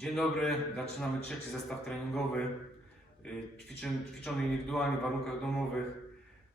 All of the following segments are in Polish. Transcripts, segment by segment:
Dzień dobry, zaczynamy trzeci zestaw treningowy. Y, Ćwiczymy, ćwiczony indywidualnie w warunkach domowych.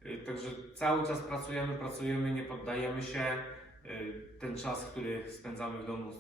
Y, Także cały czas pracujemy, pracujemy, nie poddajemy się. Y, Ten czas, który spędzamy w domu,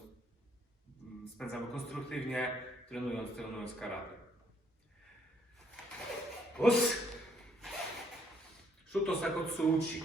mm, spędzamy konstruktywnie, trenując, trenując karate. Os! Shuto sakotsu uchi.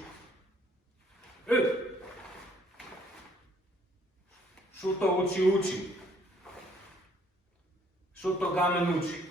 Shuto uchi uchi. Shuto gamen uchi.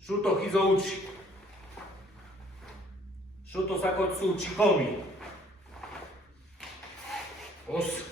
Shuto hizo uchi. Shuto sakotsu uchi komi. Os.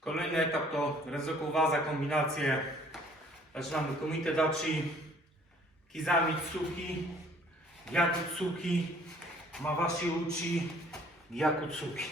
Kolejny etap to Rezoku Waza, kombinacje. Zaczynamy Komite Dachi, Kizami Tsuki, Yakutsuki, Mawashi Uchi, Yakutsuki.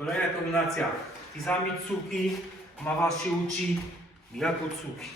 Kolejna kombinacja Kizami Tsuki, Mawashi Uchi, Yakutsuki.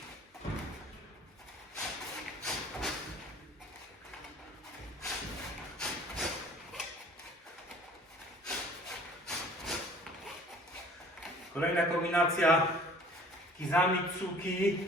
Kolejna kombinacja Kizami Tsuki,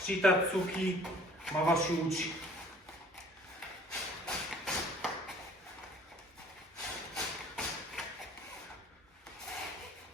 Shita Tsuki, Mawashi Uchi.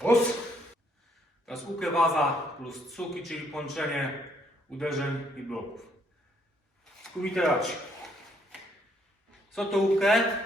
Os. Teraz uke waza plus tsuki, czyli połączenie uderzeń i bloków. Kumiterać. Soto uke,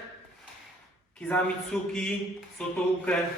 Kizami Tsuki, Soto uke,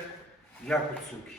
Yaku Tsuki.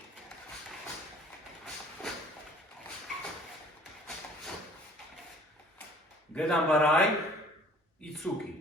Gedam Barai i Tsuki.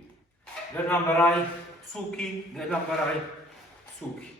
Gedam Barai, Tsuki, Gedam Barai, Tsuki.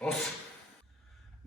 Os.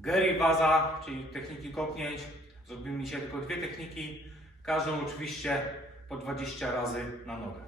Geri Baza, czyli techniki kopnięć. Zrobimy dzisiaj tylko dwie techniki. Każdą oczywiście po 20 razy na nogę.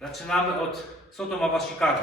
Zaczynamy od Soto Mawashikage.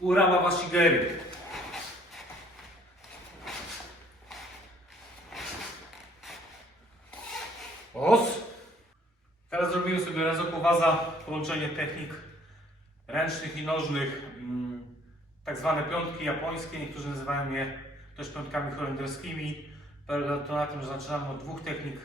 Ura Mawashigeri. Os. Teraz zrobimy sobie rezokowaza, połączenie technik ręcznych i nożnych, mm, tak zwane piątki japońskie, niektórzy nazywają je też piątkami holenderskimi. To na tym, że zaczynamy od dwóch technik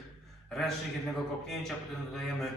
ręcznych, jednego kopnięcia, potem dodajemy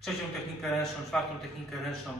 trzecią technikę ręczną, czwartą technikę ręczną,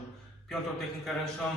piątą technikę ręczną,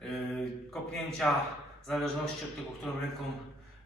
yy, kopnięcia, w zależności od tego, którą ręką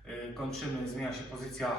yy, kończymy, zmienia się pozycja,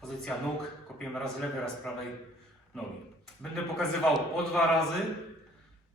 pozycja nóg, kopiemy raz lewej, raz prawej nogi. Będę pokazywał po dwa razy,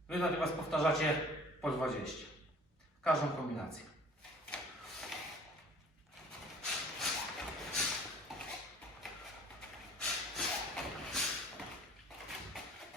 Wy natomiast powtarzacie po 20. Każdą kombinację.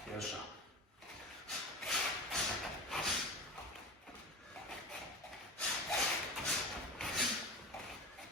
Pierwsza.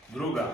Druga.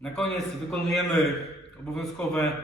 Na koniec wykonujemy obowiązkowe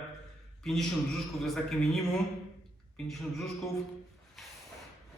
50 brzuszków, to jest takie minimum. 50 brzuszków.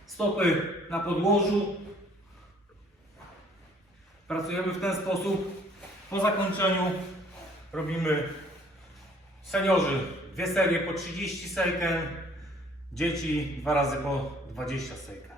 Stopy na podłożu. Pracujemy w ten sposób. Po zakończeniu robimy seniorzy dwie serie po 30 seiken, dzieci dwa razy po 20 seiken.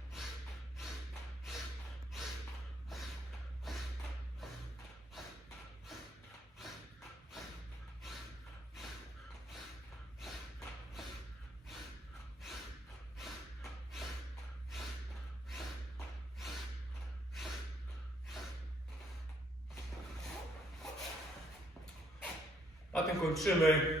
Na tym kończymy.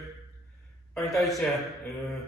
Pamiętajcie, yy,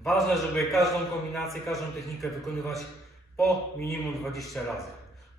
ważne, żeby każdą kombinację, każdą technikę wykonywać po minimum 20 razy.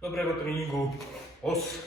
Dobrego treningu. Os.